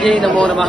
జై నమో నమ.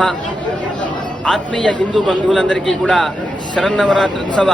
ఆత్మీయ హిందూ బంధువులందరికీ కూడా శరన్నవరాత్రోత్సవ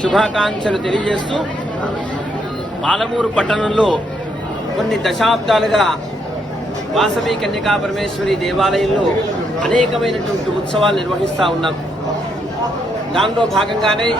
శుభాకాంక్షలు తెలియజేస్తూ పాలమూరు పట్టణంలో కొన్ని దశాబ్దాలుగా వాసవి కన్యకా పరమేశ్వరి దేవాలయంలో అనేకమైనటువంటి ఉత్సవాలు నిర్వహిస్తూ ఉన్నాం. దానిలో భాగంగానే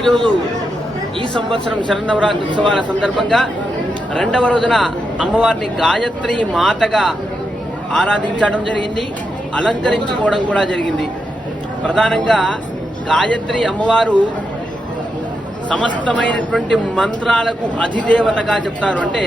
ఈరోజు ఈ సంవత్సరం శరన్నవరాత్రి ఉత్సవాల సందర్భంగా రెండవ రోజున అమ్మవారిని గాయత్రి మాతగా ఆరాధించడం జరిగింది. అలంకరించుకోవడం కూడా జరిగింది. ప్రధానంగా గాయత్రి అమ్మవారు సమస్తమైనటువంటి మంత్రాలకు అధిదేవతగా చెప్తారు. అంటే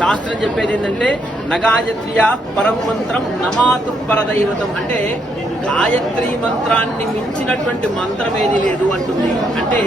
శాస్త్రం చెప్పేది ఏంటంటే నగాయత్రియ పరం మంత్రం నమాతు పరదైవతం. అంటే గాయత్రి మంత్రాన్ని మించినటువంటి మంత్రం ఏది లేదు అంటుంది. అంటే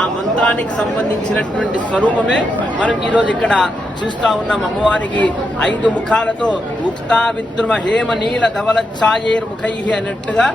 ఆ మంత్రానికి సంబంధించినటువంటి స్వరూపమే మనం ఈరోజు ఇక్కడ చూస్తా ఉన్నాం. అమ్మవారికి ఐదు ముఖాలతో ముక్తా విద్రుమ హేమ నీల ధవల ఛాయేర్ ముఖై అన్నట్టుగా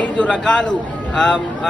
ఐదు రకాలు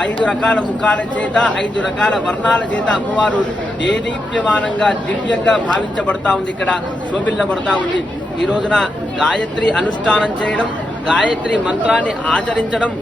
ఐదు రకాల ముఖాల చేత ఐదు రకాల వర్ణాల చేత అమ్మవారు దేదీప్యమానంగా దివ్యంగా భావించబడతా ఉంది ఇక్కడ. శోభిల్లబడతా ఉంది. ఈ రోజున గాయత్రి అనుష్ఠానం చేయడం గాయత్రి మంత్రాన్ని ఆచరించడం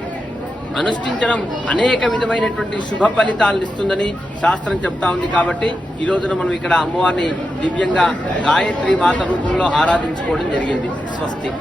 అనుష్ఠించడం అనేక విధమైనటువంటి శుభ ఫలితాలను ఇస్తుందని శాస్త్రం చెప్తా ఉంది కాబట్టి ఈ రోజున మనం ఇక్కడ అమ్మవారిని దివ్యంగా గాయత్రి మాత రూపంలో ఆరాధించుకోవడం జరిగింది. స్వస్తి.